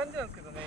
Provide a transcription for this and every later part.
感じなんですけどね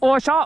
今と。おっしゃ。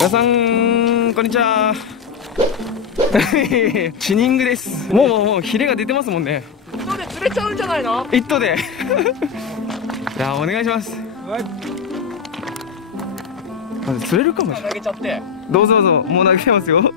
皆さんこんにちは。チニングです。もうもうヒレが出てますもんね。一頭で釣れちゃうんじゃないの？一頭で。じゃあお願いします。あ釣れるかもしれない。どうぞどうぞもう投げてますよ。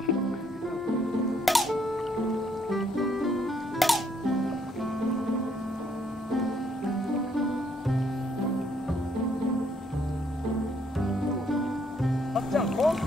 あっちゃんこん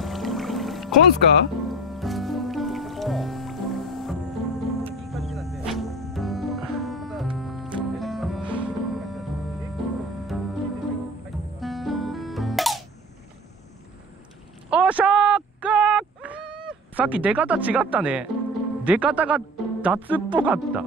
コンスか？おっしゃー。さっき出方違ったね。出方が脱っぽかった。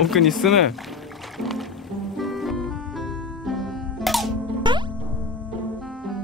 奥に進む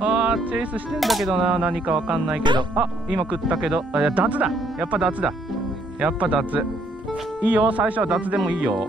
あーチェイスしてんだけどな。何かわかんないけど。あ今食ったけど。あいや脱だ。やっぱ脱だ。やっぱ脱。いいよ。最初は脱でもいいよ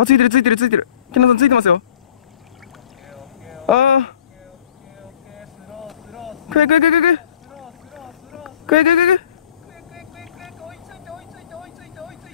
あついてるついてるついてる。けなさんついてますよ。ああくえくえくえくえくえくえくえ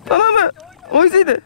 頼む。追いついて。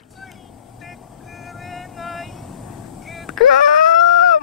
くわ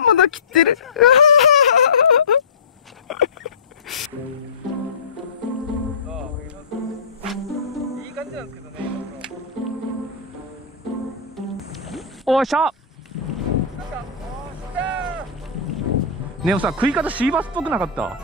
まだ切ってる。うわいい感じなんですけどね。おっしゃ。ねおさ食い方シーバスっぽくなかった？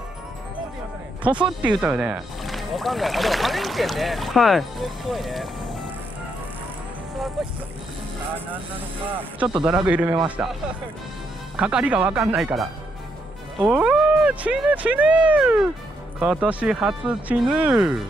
ポフって言ったよね。わかんない。あでも羽根県ね。はい。ち。ょっとドラグ緩めました。かかりがわかんないから。おーチヌチヌ。今年初チヌ。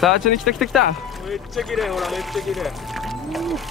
さあちょに来た来た来た。めっちゃ綺麗ほらめっちゃ綺麗。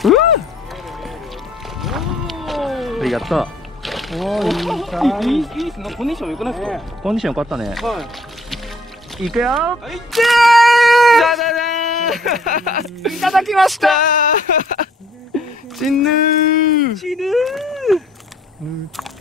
うわありがとう。おいいいいいいっすねコンディション良くないですかコンディション良かったねはい行くよいってーじゃじゃじゃーいただきました死ぬーチヌ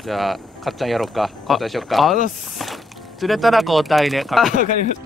じゃあかっちゃんやろうか交代しよっかあざす釣れたら交代ねわかりまし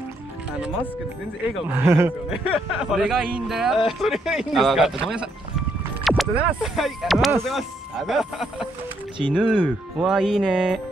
たあのマスクで全然笑顔ないですよねそれがいいんだよそれがいいんですかわかったごめんなさいありがとうございますはいありがとうございますありがとうございます。チヌー。わいいね。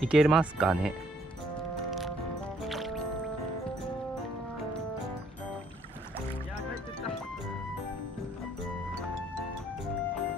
いけますかね。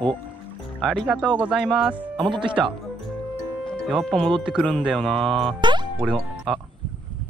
おありがとうございます。あ戻ってきた。やっぱ戻ってくるんだよな。俺のあ。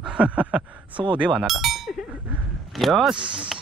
そうではなかった。よし。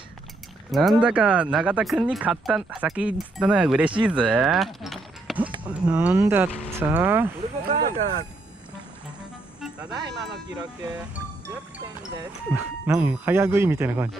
なんだか永田君に買った先言ったのは嬉しいぜ。なんだった？ただいまの記録10点ですなん早食いみたいな感じ。あ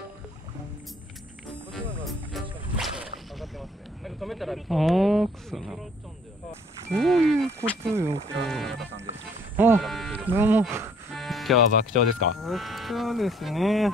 あくそな。そういうことよ。あどうも今日は爆笑ですか？そうですね。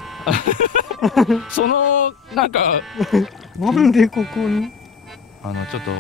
そのなんか なんでここに？あのちょっと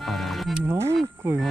あうん。なんかマジで。の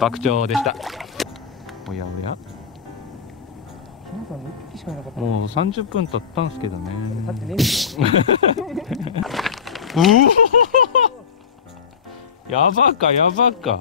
爆笑でした。おやおや。皆さん1匹しかいなかった。もう30分経ったんですけどね。やばかやばか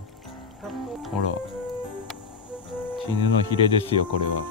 チヌのヒレですよこれは。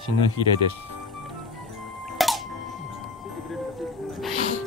チヌヒレです。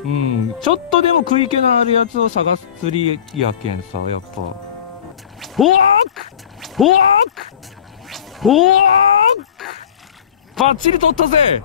うんちょっとでも食い気のあるやつを探す釣りやけんさやっぱ。フォークフォークフォークバッチリ取ったぜ！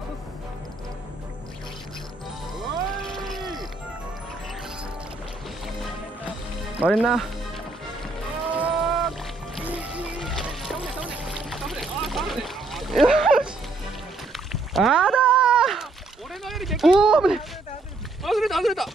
悪いな。あーだ俺のよりでーおお危ね外れた外れた。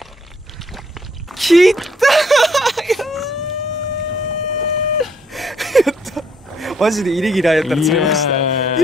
切ったやった。マジでイレギュラーやったら釣れました。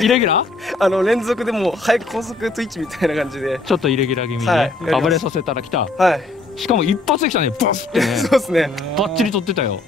イレギュラー？あの連続でもう早く高速トゥイッチみたいな感じで。ちょっとイレギュラー気味にはい。暴れさせたら来た。はい。しかも一発で来たね。バスってね。そうですね。バッチリ取ってたよ。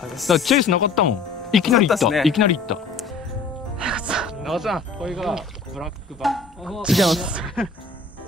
あだからチェイスなかったもん。いきなり行った。いきなり行った長さんこれが。ブラックバッ違います。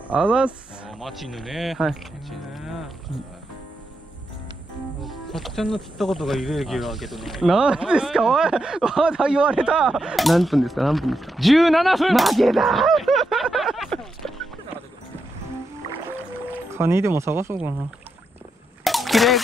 あざっす。マチヌね。はい。マチかっちゃんの釣ったことがイレギュラーけどね。なんですか？おい。まだ言われた。何分ですか？何分ですか？ヌ17分。負けだカニでも探そうかな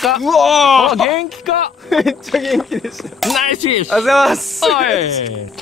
か？うわあ元気か？ーめっちゃ元気でした。ナイス。ありがとうございます。おい。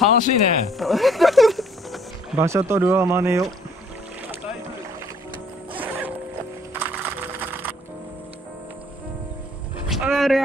楽しいね。馬車とルアー真似よ。あり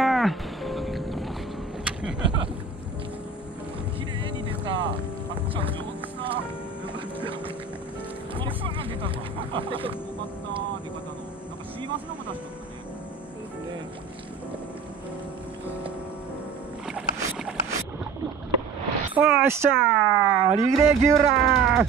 ーっしゃーイレギュラ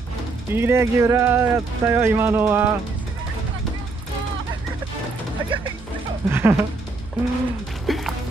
ーイレギュラーやったよ今のは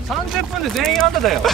30分で全員あんただよ楽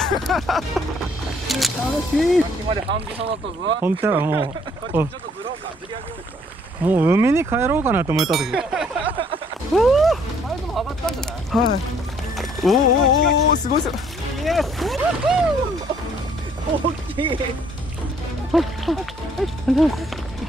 しいさっきまで半分差だったぞ本当はもうもう海に帰ろうかなと思った時サイズも上がったんじゃないはいおーおーおーおすごいすごいイエス大きい。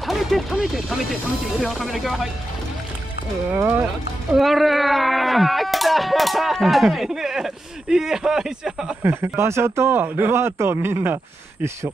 溜めて溜めて溜めて溜めて腕をカメラいくよはいうわあらあー。来たよいしょ場所とルアー。とみんな一緒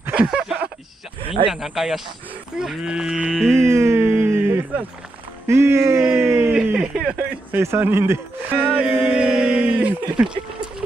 みんな仲良しいいいいえ三人で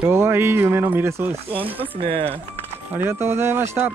今日はいい夢の見れそうです本当っすねありがとうございました。あ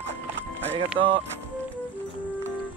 りがと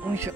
よいしょ。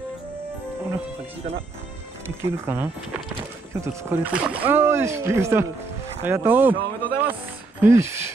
うほらいけるかな？ちょっと疲れてああよしびっくりしたありがとう。おめでとうございます。よし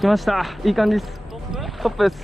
来ました。いい感じです。トップです。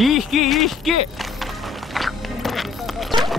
いい引きいい引き。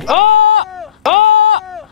あーあ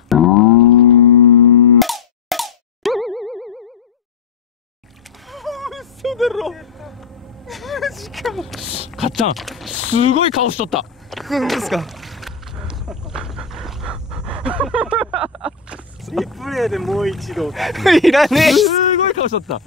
嘘だろ。ーか。っちゃんすごい顔しとった。何ですか？リプレイでもう一度。いらねすごい顔しとった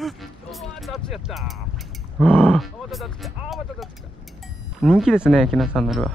人気ですね、きなさんのルアー。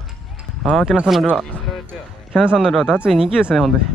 ああ、きなさんのルアー。きなさんのルアー、脱衣人気ですね、本当に。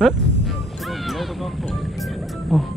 え？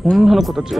女の子たち。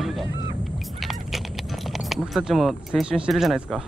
僕たちも青春してるじゃないですか。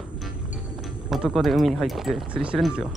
男で海に入って釣りしてるんですよ。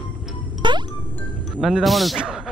なんで黙るんですか？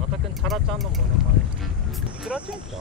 永田君タラちゃんのモノマネいくらちゃんか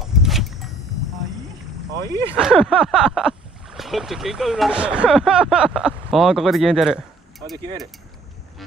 はいはいちょっと喧嘩売られたよああ、ここで決めてやる。これで決める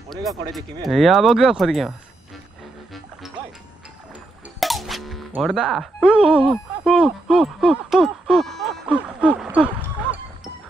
俺がこれで決めるいや、僕がここで決めます。はい俺だ。うおおおおおおおお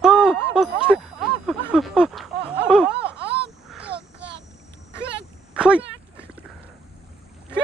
おお来て。来い。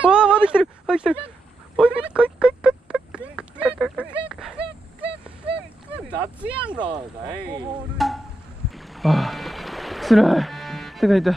ああ、まだ来てる。まだ来てる。おいで、来い、来い、来い、来い、来い、来い、来い。雑やんろかい。ああ、辛い。手が痛い。い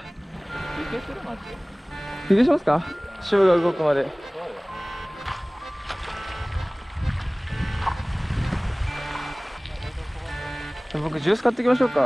けてるしますか？潮が動くまで。僕ジュース買ってきましょうか。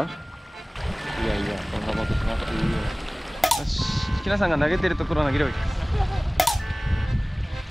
いやいやそんなことしなくていいよ。よし。きなさんが投げてるところ投げればいい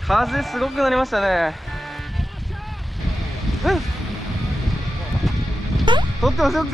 風すごくなりましたね。うん取ってますよ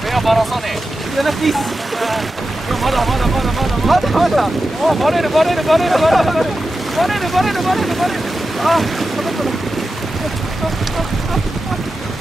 俺はバラさねやらなくていいっすえまだまだまだまだ。まだまだあバレるバレるバレるバレるバレる。バレるバレるバレるバレる。あ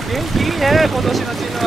元気いいね今年のチームは。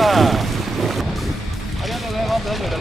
ありがとうございます。大丈夫大丈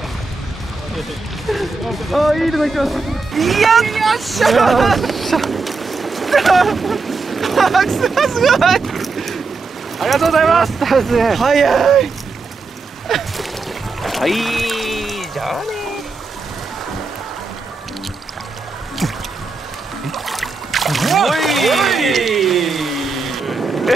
夫。あーいいとこ行ってます。いやよっしゃよっしゃ すごいありがとうございます。早い。はい。じゃあねおい。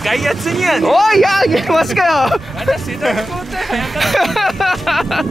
赤い。やつにはねおい。やあげましかよまだ世代交代早かった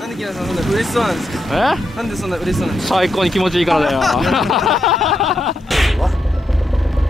なんでキラさんそんな嬉しそうなんですかえなんでそんな嬉しそうなんですか最高に気持ちい。い。からだよ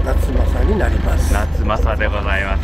夏正になります。夏正でございます。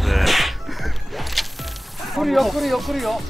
来るよ来るよ来るよ。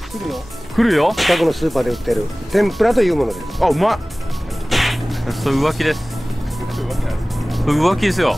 来るよ。近くのスーパーで売ってる。天ぷらというものです。あうまいそれ浮気です。浮気ですよ